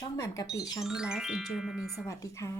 ช่องแหม่มกะปิชันนี่ไลฟ์อินเจอร์มนีสวัสดีค่ะ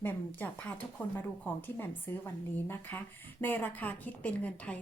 แหม่มจะพาทุกคนมาดูของที่แหม่มซื้อวันนี้นะคะ ในราคาคิดเป็นเงินไทย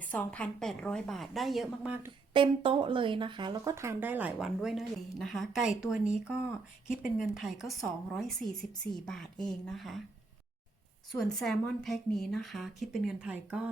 2,800 บาทได้เยอะมากๆ เต็มโต๊ะเลยนะคะ แล้วก็ทานได้หลายวันด้วยนะนะคะ ไก่ตัวนี้ก็คิดเป็นเงินไทยก็ 244 บาทเองนะคะ ส่วนแซลมอนแพ็คนี้นะคะ คิดเป็นเงินไทยก็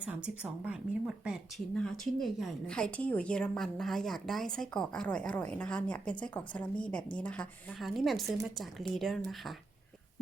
432 บาท มีทั้งหมด 8 ชิ้นนะคะ ชิ้นใหญ่ ๆ เลย ใครที่อยู่เยอรมันนะคะ อยากได้ไส้กรอกอร่อย ๆ นะคะ เนี่ย เป็นไส้กรอกซาลามี่แบบนี้นะคะ นะคะ นี่แหม่มซื้อมาจากลีเดอร์นะคะ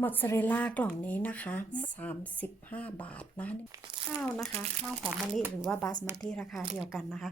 มอสซาเรลล่ากล่องนี้นะคะ 35 บาทนะ ข้าวนะคะ ข้าวหอมมะลิหรือว่าบาสมาติราคาเดียวกันนะคะ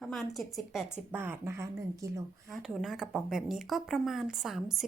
ประมาณ 70-80 บาทนะคะ 1กิโลนะคะทูน่ากระป๋องแบบนี้ก็ประมาณ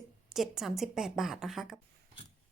37-38 บาทนะคะ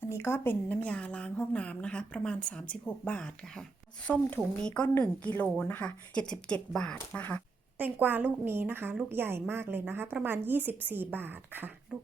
อันนี้ก็เป็นน้ำยาล้างห้องน้ำนะคะ ประมาณ 36 บาทค่ะ ส้มถุงนี้ก็ 1กิโลนะคะ 77 บาทนะคะ แตงกวาลูกนี้นะคะ ลูกใหญ่มากเลยนะคะ ประมาณ 24 บาทค่ะลูก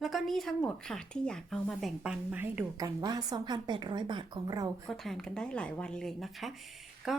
แล้วก็นี่ทั้งหมดค่ะที่อยากเอามาแบ่งปันมาให้ดูกันว่า 2,800 บาทของเราก็ทานกันได้หลายวันเลยนะคะ ก็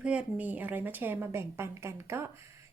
เพื่อนๆมีอะไรมาแชร์มาแบ่งปันกันก็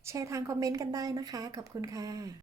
แชร์ทางคอมเมนต์กันได้นะคะ ขอบคุณค่ะ